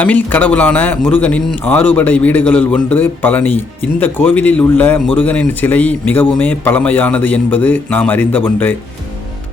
தமிழ் கடவுளான முருகனின் ஆறுபடை வீடுகளுள் ஒன்று பழனி. இந்த கோவிலில் உள்ள முருகனின் சிலை மிகவுமே பழமையானது என்பது நாம் அறிந்த ஒன்றே.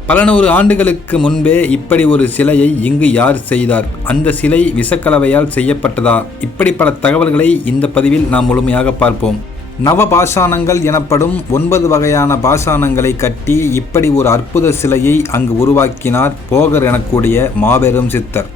பல நூறு ஆண்டுகளுக்கு முன்பே இப்படி ஒரு சிலையை இங்கு யார் செய்தார்? அந்த சிலை விஷக்கலவையால் செய்யப்பட்டதா? இப்படி பல தகவல்களை இந்த பதிவில் நாம் முழுமையாக பார்ப்போம். நவ பாஷாணங்கள் எனப்படும் ஒன்பது வகையான பாஷாணங்களை கட்டி இப்படி ஒரு அற்புத சிலையை அங்கு உருவாக்கினார் போகர் எனக்கூடிய மாபெரும் சித்தர்.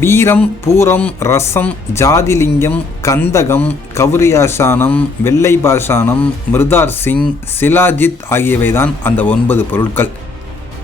வீரம் பூரம் ரசம் ஜாதிலிங்கம் கந்தகம் கவுரியாசானம் வெள்ளை பாஷானம் மிருதார் சிங் சிலாஜித் ஆகியவைதான் அந்த ஒன்பது பொருட்கள்.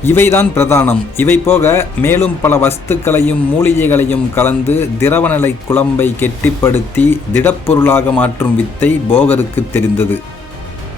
இவைதான் பிரதானம். இவை போக மேலும் பல வஸ்துக்களையும் மூலிகைகளையும் கலந்து திரவநிலை குழம்பை கெட்டிப்படுத்தி திடப்பொருளாக மாற்றும் வித்தை போகருக்கு தெரிந்தது.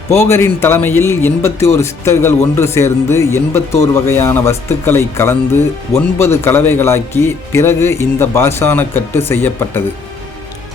போகரின் தலைமையில் எண்பத்தி ஒரு சித்தர்கள் ஒன்று சேர்ந்து எண்பத்தோரு வகையான வஸ்துக்களை கலந்து ஒன்பது கலவைகளாக்கி பிறகு இந்த பாஷானக்கட்டு செய்யப்பட்டது.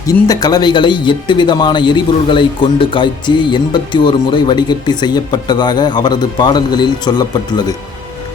இந்த கலவைகளை எட்டு விதமான எரிபொருள்களை கொண்டு காய்ச்சி எண்பத்தி ஒரு முறை வடிகட்டி செய்யப்பட்டதாக அவரது பாடல்களில் சொல்லப்பட்டுள்ளது.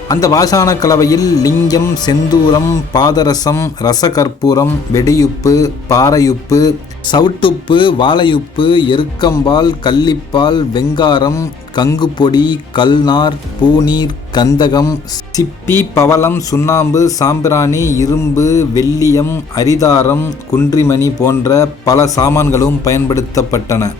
அந்த வாசான கலவையில் லிங்கம் செந்தூரம் பாதரசம் ரசகற்பூரம் வெடியுப்பு பாறையுப்பு சவுட்டுப்பு வாழையுப்பு எருக்கம்பால் கள்ளிப்பால் வெங்காரம் கங்குப்பொடி கல்நார் பூநீர் கந்தகம் சிப்பி பவளம் சுண்ணாம்பு சாம்பிராணி இரும்பு வெள்ளியம் அரிதாரம் குன்றிமணி போன்ற பல சாமான்களும் பயன்படுத்தப்பட்டன.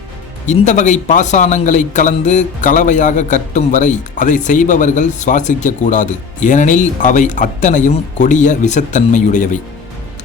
இந்த வகை பாசானங்களை கலந்து கலவையாக கட்டும் வரை அதை செய்பவர்கள் சுவாசிக்கக்கூடாது. ஏனெனில் அவை அத்தனையும் கொடிய விஷத்தன்மையுடையவை.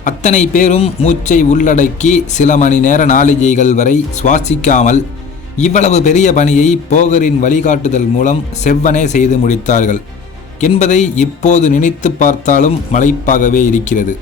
அத்தனை பேரும் மூச்சை உள்ளடக்கி சில மணி நேர நாளிகைகள் வரை சுவாசிக்காமல் இவ்வளவு பெரிய பணியை போகரின் வழிகாட்டுதல் மூலம் செவ்வனே செய்து முடித்தார்கள். என்பதை இப்போது நினைத்து பார்த்தாலும் மலைப்பாகவே இருக்கிறது.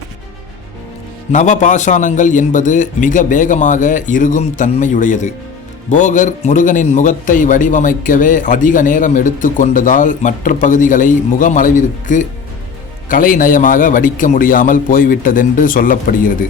நவபாஷாணங்கள் என்பது மிக வேகமாக இறுகும் தன்மையுடையது. போகர் முருகனின் முகத்தை வடிவமைக்கவே அதிக நேரம் எடுத்துக்கொண்டதால் மற்ற பகுதிகளை முகமளவிற்கு கலைநயமாக வடிக்க முடியாமல் போய்விட்டதென்று சொல்லப்படுகிறது.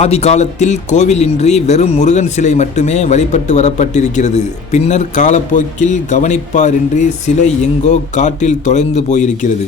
ஆதி காலத்தில் கோவிலின்றி வெறும் முருகன் சிலை மட்டுமே வழிபட்டு வரப்பட்டிருக்கிறது. பின்னர் காலப்போக்கில் கவனிப்பாரின்றி சிலை எங்கோ காட்டில் தொலைந்து போயிருக்கிறது.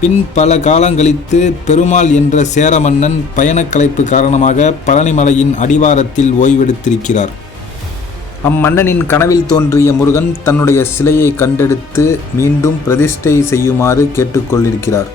பின் பல காலங்களித்து பெருமாள் என்ற சேர மன்னன் பயணக்கலைப்பு காரணமாக பழனிமலையின் அடிவாரத்தில் ஓய்வெடுத்திருக்கிறார். அம்மன்னனின் கனவில் தோன்றிய முருகன் தன்னுடைய சிலையை கண்டெடுத்து மீண்டும் பிரதிஷ்டை செய்யுமாறு கேட்டுக்கொண்டிருக்கிறார்.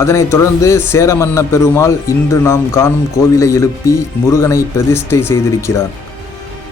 அதனைத் தொடர்ந்து சேரமன்ன பெருமாள் இன்று நாம் காணும் கோவிலை எழுப்பி முருகனை பிரதிஷ்டை செய்திருக்கிறார்.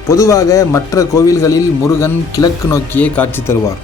பொதுவாக மற்ற கோவில்களில் முருகன் கிழக்கு நோக்கியே காட்சி தருவார்.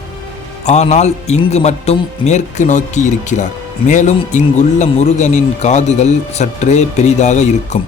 ஆனால் இங்கு மட்டும் மேற்கு நோக்கி இருக்கிறார். மேலும் இங்குள்ள முருகனின் காதுகள் சற்றே பெரிதாக இருக்கும்.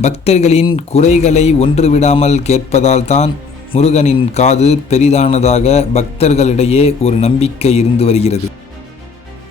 பக்தர்களின் குறைகளை ஒன்றுவிடாமல் கேட்பதால் தான் முருகனின் காது பெரிதானதாக பக்தர்களிடையே ஒரு நம்பிக்கை இருந்து வருகிறது.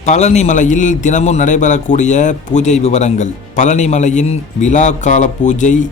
பழனிமலையில் தினமும் நடைபெறக்கூடிய பூஜை விவரங்கள். பழனிமலையின் விழா கால பூஜை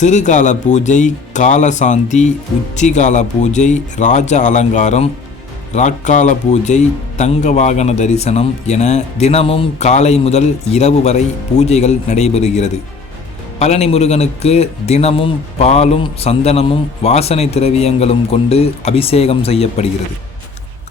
சிறுகால பூஜை காலசாந்தி உச்சிகால பூஜை ராஜ அலங்காரம் ராக்கால பூஜை தங்க வாகன தரிசனம் என தினமும் காலை முதல் இரவு வரை பூஜைகள் நடைபெறுகிறது. பழனி முருகனுக்கு தினமும் பாலும் சந்தனமும் வாசனை திரவியங்களும் கொண்டு அபிஷேகம் செய்யப்படுகிறது.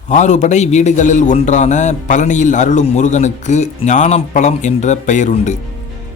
ஆறுபடை வீடுகளில் ஒன்றான பழனியில் அருளும் முருகனுக்கு ஞானப்பழம் என்ற பெயருண்டு.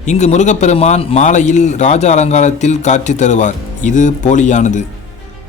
இங்கு முருகப்பெருமான் மாலையில் ராஜ அலங்காரத்தில் காட்சி தருவார். இது போலியானது.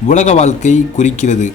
உலக வாழ்க்கை குறிக்கிறது.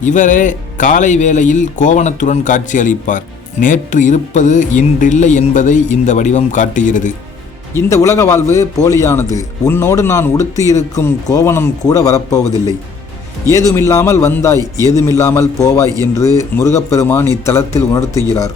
இவரே காலை வேளையில் கோவணத்துடன் காட்சியளிப்பார் நேற்று இருப்பது இன்றில்லை என்பதை இந்த வடிவம் காட்டுகிறது. இந்த உலக வாழ்வு போலியானது. உன்னோடு நான் உடுத்து இருக்கும் கோவணம் கூட வரப்போவதில்லை. ஏதுமில்லாமல் வந்தாய் ஏதுமில்லாமல் போவாய் என்று முருகப்பெருமான் இத்தலத்தில் உணர்த்துகிறார்.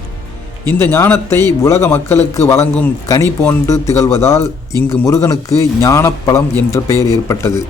இந்த ஞானத்தை உலக மக்களுக்கு வழங்கும் கனி போன்று திகழ்வதால் இங்கு முருகனுக்கு ஞானப்பழம் என்ற பெயர் ஏற்பட்டது.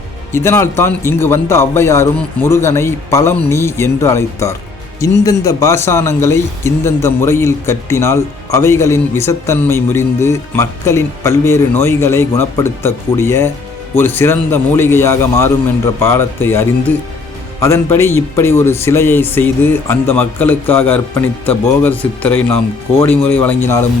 இதனால் தான் இங்கு வந்த ஔவையாரும் முருகனை பழம் நீ என்று அழைத்தார். இந்தந்த பாசானங்களை இந்தந்த முறையில் கட்டினால் அவைகளின் விஷத்தன்மை முறிந்து மக்களின் பல்வேறு நோய்களை குணப்படுத்தக்கூடிய ஒரு சிறந்த மூலிகையாக மாறும் என்ற பாடத்தை அறிந்து அதன்படி இப்படி ஒரு சிலையை செய்து அந்த மக்களுக்காக அர்ப்பணித்த போகர் சித்தரை நாம் கோடி முறை வழங்கினாலும்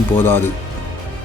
போதாது.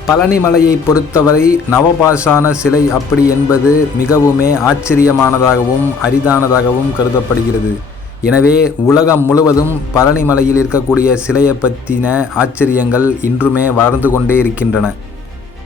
பழனி மலையை பொறுத்தவரை நவபாஷான சிலை அப்படி என்பது மிகவுமே ஆச்சரியமானதாகவும் அரிதானதாகவும் கருதப்படுகிறது. எனவே உலகம் முழுவதும் பழனி மலையில் இருக்கக்கூடிய சிலையை பற்றின ஆச்சரியங்கள் இன்றுமே வளர்ந்து கொண்டே இருக்கின்றன.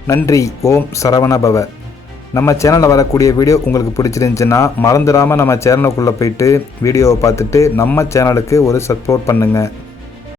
நன்றி. ஓம் சரவணபவ. நம்ம சேனலில் வரக்கூடிய வீடியோ உங்களுக்கு பிடிச்சிருந்துச்சுன்னா மறந்துடாமல் நம்ம சேனலுக்குள்ளே போயிட்டு வீடியோவை பார்த்துட்டு நம்ம சேனலுக்கு ஒரு சப்போர்ட் பண்ணுங்கள்